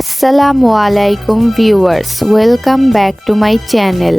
আসসালামু আলাইকুম viewers, welcome back to my channel.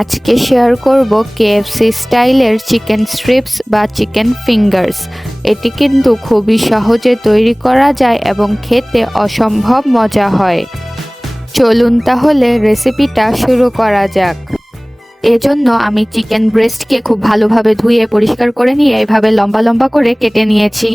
আজকে শেয়ার করব কেএফসি স্টাইলের চিকেন স্ট্রিপস বা চিকেন ফিঙ্গার্স। এটি কিন্তু খুবই সহজে তৈরি করা যায় এবং খেতে অসম্ভব মজা হয়। চলুন তাহলে রেসিপিটা শুরু করা যাক। এজন্য আমি চিকেন ব্রেস্টকে খুব ভালোভাবে ধুয়ে পরিষ্কার করে নিয়ে এভাবে লম্বা লম্বা করে কেটে নিয়েছি।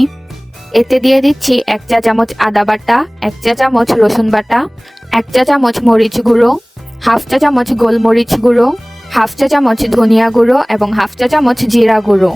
এতে দিয়ে দিচ্ছি এক চা চামচ আদা বাটা, এক চা চামচ রসুন বাটা, এক চা চামচ মরিচ গুঁড়ো, হাফ চা চামচ গোলমরিচ গুঁড়ো, হাফ চা চামচ ধনিয়া গুঁড়ো এবং হাফ চা চামচ জিরা গুঁড়ো।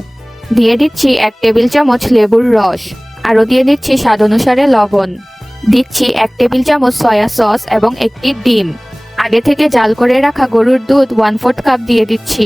দিয়ে দিচ্ছি এক টেবিল চামচ লেবুর রস। আরও দিয়ে দিচ্ছি স্বাদ অনুসারে লবণ। দিচ্ছি এক টেবিল চামচ সয়া সস এবং একটি ডিম। আগে থেকে জাল করে রাখা গরুর দুধ ওয়ান ফোর্থ কাপ দিয়ে দিচ্ছি।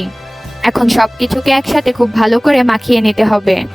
এখন সব কিছুকে একসাথে খুব ভালো করে মাখিয়ে নিতে হবে।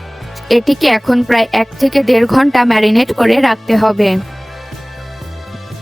এটিকে এখন প্রায় এক থেকে দেড় ঘণ্টা ম্যারিনেট করে রাখতে হবে।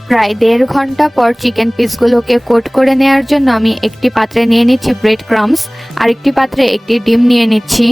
প্রায় দেড় ঘণ্টা পর চিকেন পিসগুলোকে কোট করে নেওয়ার জন্য আমি একটি পাত্রে নিয়ে নিচ্ছি ব্রেড ক্রামস আর একটি পাত্রে একটি ডিম নিয়ে নিচ্ছি।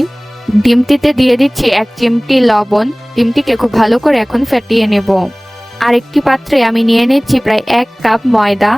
ডিমটিতে দিয়ে দিচ্ছি এক চিমটি লবণ, ডিমটিকে খুব ভালো করে এখন ফেটিয়ে নেব। আরেকটি পাত্রে আমি নিয়ে নিচ্ছি প্রায় এক কাপ ময়দা।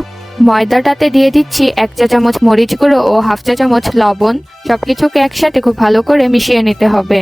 ময়দাটাতে দিয়ে দিচ্ছি এক চা চামচ মরিচ গুঁড়ো ও হাফ চা চামচ লবণ। সবকিছুকে একসাথে খুব ভালো করে মিশিয়ে নিতে হবে।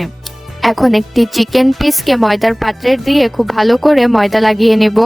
এখন একটি চিকেন পিসকে ময়দার পাত্রে দিয়ে খুব ভালো করে ময়দা লাগিয়ে নেব।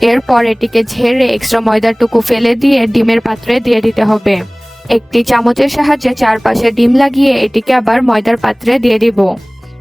এরপর এটিকে ঝেড়ে এক্সট্রা ময়দাটুকু ফেলে দিয়ে ডিমের পাত্রে দিয়ে দিতে হবে। একটি চামচের সাহায্যে চারপাশে ডিম লাগিয়ে এটিকে আবার ময়দার পাত্রে দিয়ে দিব।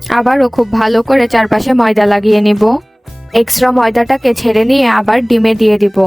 আবারও খুব ভালো করে চারপাশে ময়দা লাগিয়ে নিব। এক্সট্রা ময়দাটাকে ছেড়ে নিয়ে আবার ডিমে দিয়ে দিব।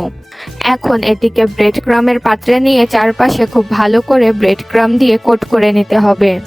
এখন এটিকে ব্রেড ক্রামের পাত্রে নিয়ে চারপাশে খুব ভালো করে ব্রেড ক্রাম দিয়ে কোট করে নিতে হবে।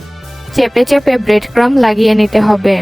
চেপে চেপে ব্রেড ক্রাম লাগিয়ে নিতে হবে।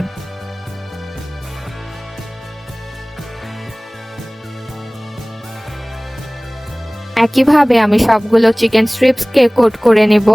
একইভাবে আমি সবগুলো চিকেন স্ট্রিপসকে কোট করে নেব।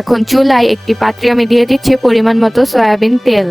এখন চুলায় একটি পাত্রে আমি দিয়ে দিচ্ছি পরিমাণ মতো সয়াবিন তেল।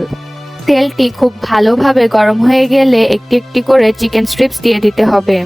তেলটি খুব ভালোভাবে গরম হয়ে গেলে একটি একটি করে চিকেন স্ট্রিপস দিয়ে দিতে হবে।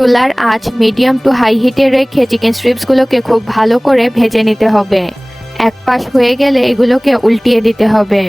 চুলার আঁচ মিডিয়াম টু হাই হিটে রেখে চিকেন স্ট্রিপসগুলোকে খুব ভালো করে ভেজে নিতে হবে। এক পাশ হয়ে গেলে এগুলোকে উল্টিয়ে দিতে হবে।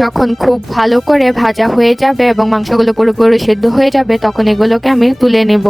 যখন খুব ভালো করে ভাজা হয়ে যাবে এবং মাংসগুলো পুরোপুরি সেদ্ধ হয়ে যাবে, তখন এগুলোকে আমি তুলে নেব।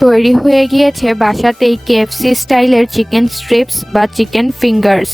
তৈরি হয়ে গিয়েছে বাসাতেই কেএফসি স্টাইলের চিকেন স্ট্রিপস বা চিকেন ফিঙ্গার্স।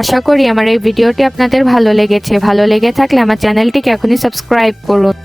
আশা করি আমার এই ভিডিওটি আপনাদের ভালো লেগেছে। ভালো লেগে থাকলে আমার চ্যানেলটিকে এখনই সাবস্ক্রাইব করুন।